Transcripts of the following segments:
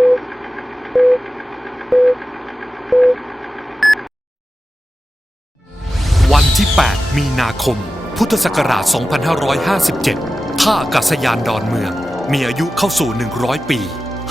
วันที่ 8 มีนาคม พุทธศักราช 2557 ท่าอากาศยานดอนเมือง มีอายุเข้าสู่ 100 ปี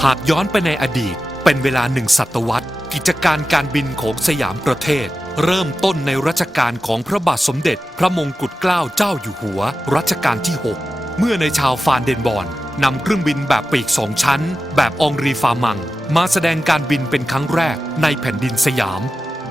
หากย้อนไปในอดีต เป็นเวลาหนึ่งศตวรรษ กิจการการบินของสยามประเทศ เริ่มต้นในรัชกาลของพระบาทสมเด็จ พระมงกุฎเกล้าเจ้าอยู่หัว รัชกาลที่ 6 เมื่อในชาวฟานเดนบอน นำเครื่องบินแบบปีกสองชั้น แบบองรีฟามัง มาแสดงการบินเป็นครั้งแรกในแผ่นดินสยาม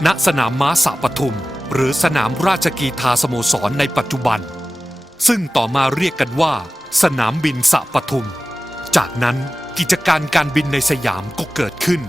ณสนามม้าสะปทุม หรือสนามราชกีฬาสโมสรในปัจจุบัน ซึ่งต่อมาเรียกกันว่า สนามบินสะปทุม จากนั้นกิจการการบินในสยามก็เกิดขึ้น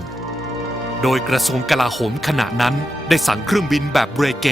โดยกระทรวงกลาโหมขณะนั้นได้สั่งเครื่องบินแบบเบรเก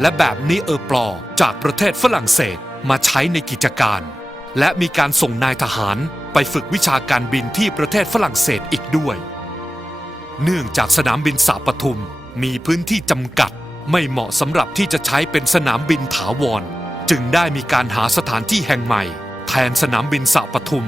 และแบบนิเออร์ปลอจากประเทศฝรั่งเศสมาใช้ในกิจการ และมีการส่งนายทหารไปฝึกวิชาการบินที่ประเทศฝรั่งเศสอีกด้วย เนื่องจากสนามบินสระปทุมมีพื้นที่จำกัดไม่เหมาะสำหรับที่จะใช้เป็นสนามบินถาวร จึงได้มีการหาสถานที่แห่งใหม่ แทนสนามบินสระปทุม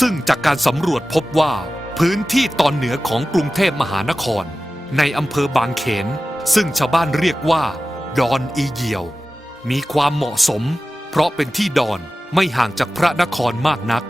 ซึ่งจากการสำรวจพบว่าพื้นที่ตอนเหนือของกรุงเทพมหานคร ในอำเภอบางเขน ซึ่งชาวบ้านเรียกว่า ดอนอีเหี่ยว มีความเหมาะสม เพราะเป็นที่ดอน ไม่ห่างจากพระนครมากนัก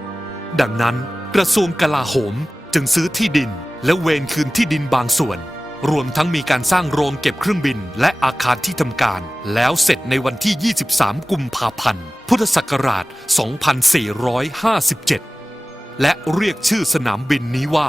ดังนั้นกระทรวงกลาโหมจึงซื้อที่ดินและเวรคืนที่ดินบางส่วน รวมทั้งมีการสร้างโรงเก็บเครื่องบินและอาคารที่ทำการ แล้วเสร็จในวันที่ 23 กุมภาพันธ์ พุทธศักราช 2457 และเรียกชื่อสนามบินนี้ว่า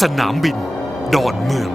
สนามบิน ดอนเมือง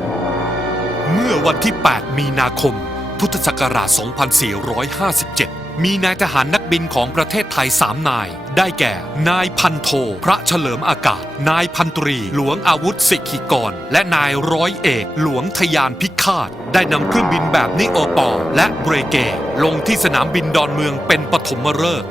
เมื่อวันที่ 8 มีนาคม พุทธศักราช 2457 มีนายทหารนักบินของประเทศไทย3นาย ได้แก่ นายพันโท พระเฉลิมอากาศ นายพันตรี หลวงอาวุธสิกิกร และนายร้อยเอก หลวงทยานพิฆาต ได้นำเครื่องบินแบบนิโอปอลและเบรเก ลงที่สนามบินดอนเมืองเป็นปฐมฤกษ์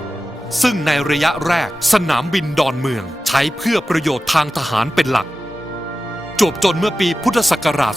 ซึ่งในระยะแรกสนามบินดอนเมือง ใช้เพื่อประโยชน์ทางทหารเป็นหลัก จบจนเมื่อปีพุทธศักราช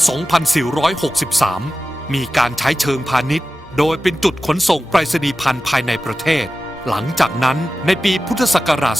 2463 มีการใช้เชิงพาณิชย์ โดยเป็นจุดขนส่งไปรษณียพันธ์ภายในประเทศ หลังจากนั้นในปีพุทธศักราช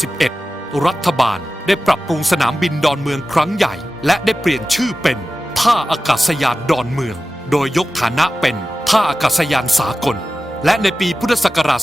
2491 รัฐบาลได้ปรับปรุงสนามบินดอนเมืองครั้งใหญ่ และได้เปลี่ยนชื่อเป็น ท่าอากาศยานดอนเมือง โดยยกฐานะเป็นท่าอากาศยานสากล และในปีพุทธศักราช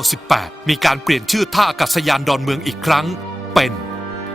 2498 มีการเปลี่ยนชื่อท่าอากาศยานดอนเมืองอีกครั้ง เป็น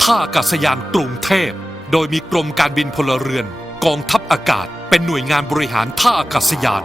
ท่าอากาศยานกรุงเทพ โดยมีกรมการบินพลเรือน กองทัพอากาศ เป็นหน่วยงานบริหารท่าอากาศยาน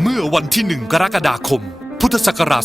เมื่อวันที่ 1 กรกฎาคม พุทธศักราช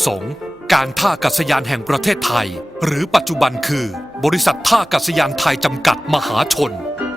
2522 การท่าอากาศยานแห่งประเทศไทย หรือปัจจุบันคือ บริษัทท่าอากาศยานไทยจำกัดมหาชน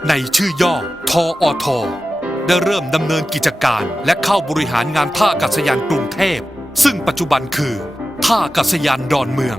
ในชื่อย่อทออทได้เริ่มดำเนินกิจการและเข้าบริหารงานท่าอากาศยานกรุงเทพ ซึ่งปัจจุบันคือ ท่าอากาศยานดอนเมือง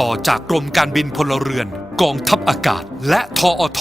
ต่อจากกรมการบินพลเรือน กองทัพอากาศ และทออท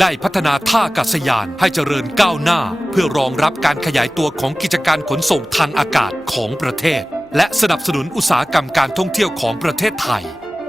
ได้พัฒนาท่าอากาศยานให้เจริญก้าวหน้า เพื่อรองรับการขยายตัวของกิจการขนส่งทางอากาศของประเทศ และสนับสนุนอุตสาหกรรมการท่องเที่ยวของประเทศไทย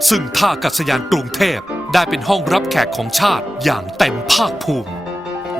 ซึ่งท่าอากาศยานกรุงเทพได้เป็นห้องรับแขกของชาติอย่างเต็มภาคภูมิ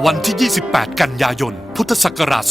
วันที่ 28 กันยายน พุทธศักราช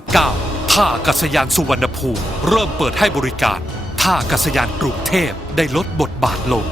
2549 ท่าอากาศยานสุวรรณภูมิ เริ่มเปิดให้บริการ ท่าอากาศยานกรุงเทพได้ลดบทบาทลง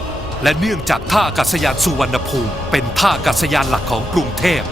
และเนื่องจากท่าอากาศยานสุวรรณภูมิเป็นท่าอากาศยานหลักของกรุงเทพ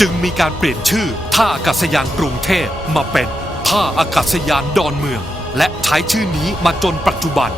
จึงมีการเปลี่ยนชื่อท่าอากาศยานกรุงเทพมาเป็นท่าอากาศยานดอนเมือง และใช้ชื่อนี้มาจนปัจจุบัน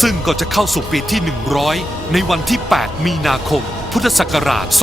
ซึ่งก็จะเข้าสู่ปีที่ 100 ในวันที่ 8 มีนาคม พุทธศักราช 2557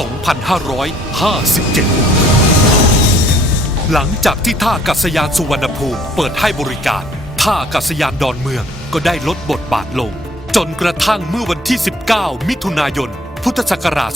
หลังจากที่ท่าอากาศยานสุวรรณภูมิเปิดให้บริการ ท่าอากาศยานดอนเมืองก็ได้ลดบทบาทลง จนกระทั่งเมื่อวันที่ 19 มิถุนายน พุทธศักราช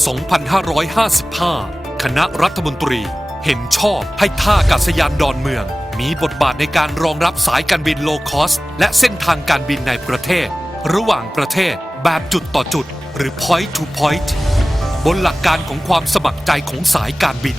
2555 คณะรัฐมนตรีเห็นชอบให้ท่าอากาศยานดอนเมือง มีบทบาทในการรองรับสายการบินโลคอส และเส้นทางการบินในประเทศ ระหว่างประเทศแบบจุดต่อจุด หรือ point to point บนหลักการของความสมัครใจของสายการบิน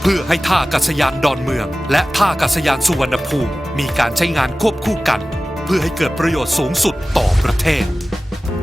เพื่อให้ท่าอากาศยานดอนเมือง และท่าอากาศยานสุวรรณภูมิ มีการใช้งานควบคู่กัน เพื่อให้เกิดประโยชน์สูงสุดต่อประเทศ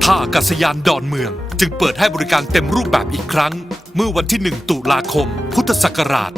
ท่าอากาศยานดอนเมือง จึงเปิดให้บริการเต็มรูปแบบอีกครั้ง เมื่อวันที่ 1 ตุลาคม พุทธศักราช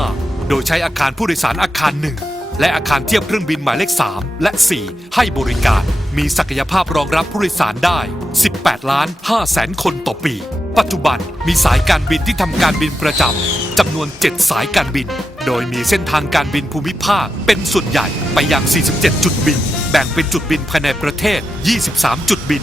2555 โดยใช้อาคารผู้โดยสารอาคารหนึ่งและอาคารเทียบเครื่องบินหมายเลข 3 และ 4 ให้บริการ มีศักยภาพรองรับผู้โดยสารได้ 18 ล้าน5แสนคนต่อปี ปัจจุบันมีสายการบินที่ทำการบินประจำจำนวน 7 สายการบิน โดยมีเส้นทางการบินภูมิภาค เป็นส่วนใหญ่ไปยัง 47 จุดบิน แบ่งเป็นจุดบินภายในประเทศ 23 จุดบิน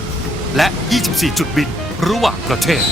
และ 24 จุดบิน ระหว่างประเทศ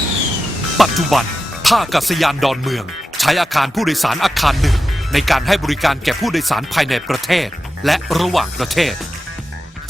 ปัจจุบันท่าอากาศยานดอนเมือง ใช้อาคารผู้โดยสารอาคารหนึ่ง ในการให้บริการแก่ผู้โดยสารภายในประเทศ และระหว่างประเทศ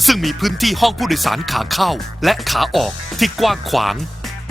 ซึ่งมีพื้นที่ห้องผู้โดยสารขาเข้า และขาออกที่กว้างขวาง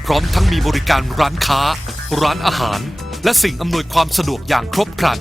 พร้อมทั้งมีบริการร้านค้า ร้านอาหาร และสิ่งอำนวยความสะดวกอย่างครบครัน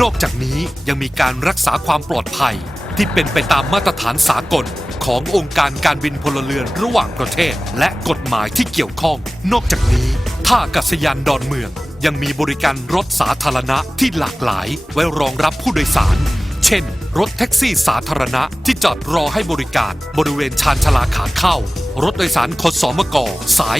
นอกจากนี้ยังมีการรักษาความปลอดภัย ที่เป็นไปตามมาตรฐานสากล ขององค์การการบินพลเรือนระหว่างประเทศ และกฎหมายที่เกี่ยวข้อง นอกจากนี้ท่าอากาศยานดอนเมือง ยังมีบริการรถสาธารณะที่หลากหลาย ไว้รองรับผู้โดยสาร เช่น รถแท็กซี่สาธารณะที่จอดรอให้บริการบริเวณชานชาลาขาเข้า รถโดยสารขสมกสาย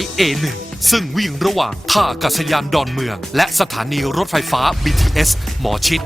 A1 ซึ่งวิ่งระหว่างท่าอากาศยานดอนเมือง และสถานีรถไฟฟ้า BTS หมอชิด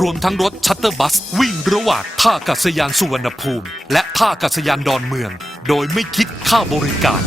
รวมทั้งรถชัตเตอร์บัส วิ่งระหว่างท่าอากาศยานสุวรรณภูมิ และท่าอากาศยานดอนเมือง โดยไม่คิดค่าบริการ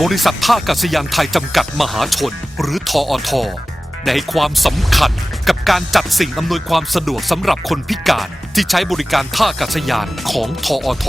บริษัทท่าอากาศยานไทยจำกัดมหาชน หรือทออทได้ให้ความสำคัญกับการจัดสิ่งอำนวยความสะดวกสำหรับคนพิการที่ใช้บริการท่าอากาศยานของทออท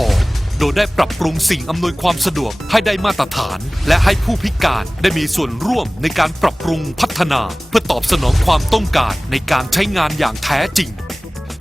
โดยได้ปรับปรุงสิ่งอำนวยความสะดวกให้ได้มาตรฐาน และให้ผู้พิการได้มีส่วนร่วมในการปรับปรุงพัฒนา เพื่อตอบสนองความต้องการในการใช้งานอย่างแท้จริง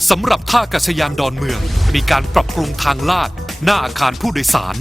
สำหรับท่าอากาศยานดอนเมือง มีการปรับปรุงทางลาด หน้าอาคารผู้โดยสาร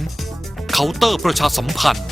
เคาน์เตอร์ประชาสัมพันธ์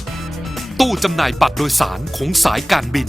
ตู้จำหน่ายบัตรโดยสารของสายการบิน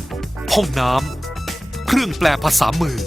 ห้องน้ำ เครื่องแปลภาษามือ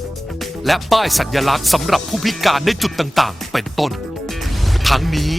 และป้ายสัญลักษณ์สำหรับผู้พิการในจุดต่างๆ เป็นต้น ทั้งนี้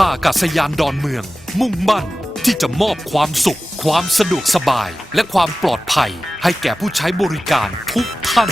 ท่าอากาศยานดอนเมือง มุ่งมั่นที่จะมอบความสุข ความสะดวกสบาย และความปลอดภัย ให้แก่ผู้ใช้บริการทุกท่าน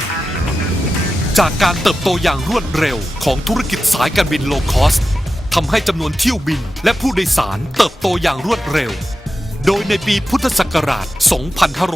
จากการเติบโตอย่างรวดเร็วของธุรกิจสายการบินโลคอสทำให้จำนวนเที่ยวบินและผู้โดยสารเติบโตอย่างรวดเร็ว โดยในปีพุทธศักราช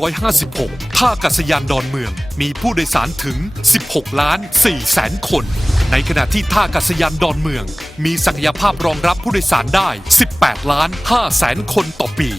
2556 ท่าอากาศยานดอนเมือง มีผู้โดยสารถึง 16 ล้าน4แสนคน ในขณะที่ท่าอากาศยานดอนเมือง มีศักยภาพรองรับผู้โดยสารได้ 18 ล้าน5แสนคนต่อปี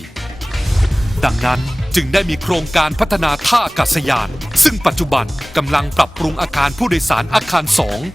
ดังนั้นจึงได้มีโครงการพัฒนาท่าอากาศยาน ซึ่งปัจจุบันกำลังปรับปรุงอาคารผู้โดยสารอาคาร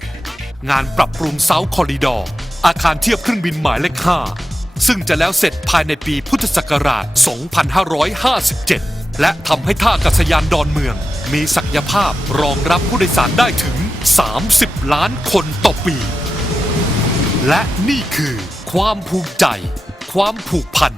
2 งานปรับปรุงเซาคอริดอร์อาคารเทียบเครื่องบินหมายเลข5 ซึ่งจะแล้วเสร็จภายในปีพุทธศักราช 2557 และทำให้ท่ากาศยานดอนเมือง มีศักยภาพรองรับผู้โดยสารได้ถึง 30 ล้านคนต่อปี และนี่คือความภูมิใจ ความผูกพัน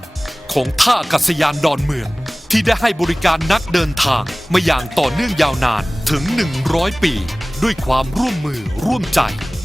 ของท่ากาศยานดอนเมือง ที่ได้ให้บริการนักเดินทางมาอย่างต่อเนื่องยาวนานถึง 100 ปี ด้วยความร่วมมือร่วมใจ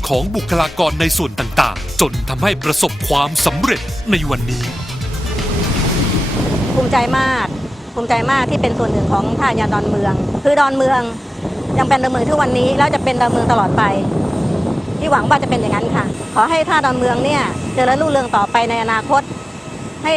ของบุคลากรในส่วนต่างๆ จนทำให้ประสบความสำเร็จในวันนี้ ภูมิใจมาก ภูมิใจมากที่เป็นส่วนหนึ่งของท่ายานดอนเมือง คือดอนเมืองยังเป็นดอนเมืองที่วันนี้แล้วจะเป็นดอนเมืองตลอดไป ที่หวังว่าจะเป็นอย่างนั้นค่ะ ขอให้ท่าดอนเมืองเนี่ยเจริญรุ่งเรืองต่อไปในอนาคต ให้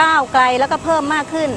ก้าวไกลแล้วก็เพิ่มมากขึ้น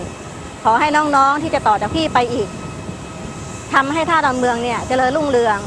ขอให้น้องๆที่จะต่อจากพี่ไปอีกทำให้ท่าดอนเมืองเนี่ยเจริญรุ่งเรือง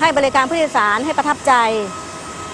ให้บริการผู้โดยสารให้ประทับใจ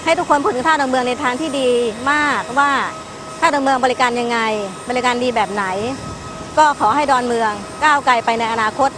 ให้ทุกคนพูดถึงท่าดอนเมืองในทางที่ดีมากว่าท่าดอนเมืองบริการยังไง บริการดีแบบไหน ก็ขอให้ดอนเมืองก้าวไกลไปในอนาคต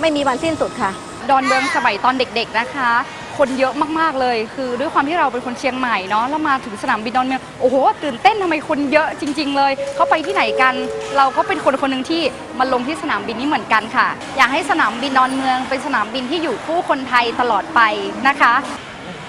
ไม่มีวันสิ้นสุดค่ะ ดอนเมืองสมัยตอนเด็ก ๆ นะคะ คนเยอะมากๆเลย คือด้วยความที่เราเป็นคนเชียงใหม่เนาะแล้วมาถึงสนามบินดอนเมืองโอ้โหตื่นเต้นทำไมคนเยอะจริง ๆ เลยเขาไปที่ไหนกัน เราก็เป็นคนคนหนึ่งที่มาลงที่สนามบินนี้เหมือนกันค่ะ อยากให้สนามบินดอนเมือง เป็นสนามบินที่อยู่คู่คนไทยตลอดไปนะคะ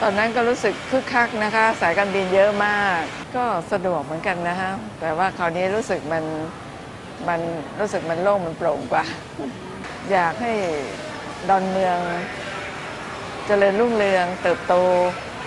ตอนนั้นก็รู้สึกคึกคักนะคะ สายการบินเยอะมาก ก็สะดวกเหมือนกันนะฮะแต่ว่าคราวนี้รู้สึกมันมันรู้สึกมันโล่งมันโปร่งกว่า อยากให้ดอนเมือง เจริญรุ่งเรืองเติบโต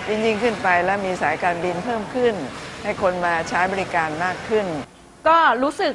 ยิ่งยิ่งขึ้นไปแล้วมีสายการบินเพิ่มขึ้น ให้คนมาใช้บริการมากขึ้น ก็รู้สึก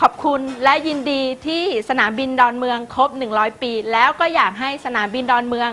ขอบคุณและยินดีที่สนามบินดอนเมืองครบ 100 ปี แล้วก็อยากให้สนามบินดอนเมือง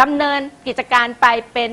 ดำเนินกิจการไปเป็น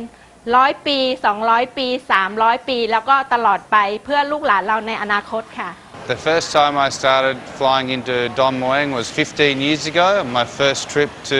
ร้อยปี 200 ปี 300 ปี แล้วก็ตลอดไปเพื่อลูกหลานเราในอนาคตค่ะ The first time I started flying into Don Mueang was 15 years ago, my first trip to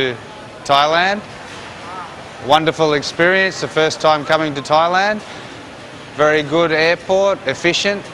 Thailand. wonderful experience the first time coming to Thailand. Very good airport, efficient.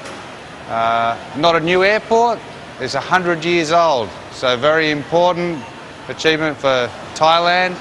Uh, not a new airport, it's 100 years old. So, very important achievement for Thailand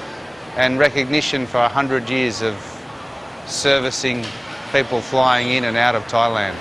and recognition for 100 years of servicing people flying in and out of Thailand.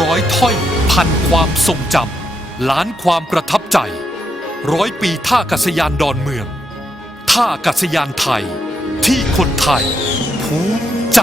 ร้อยถ้อยพันความทรงจำล้านความประทับใจ ร้อยปีท่าอากาศยานดอนเมือง ท่าอากาศยานไทย ที่คนไทยภูมิใจ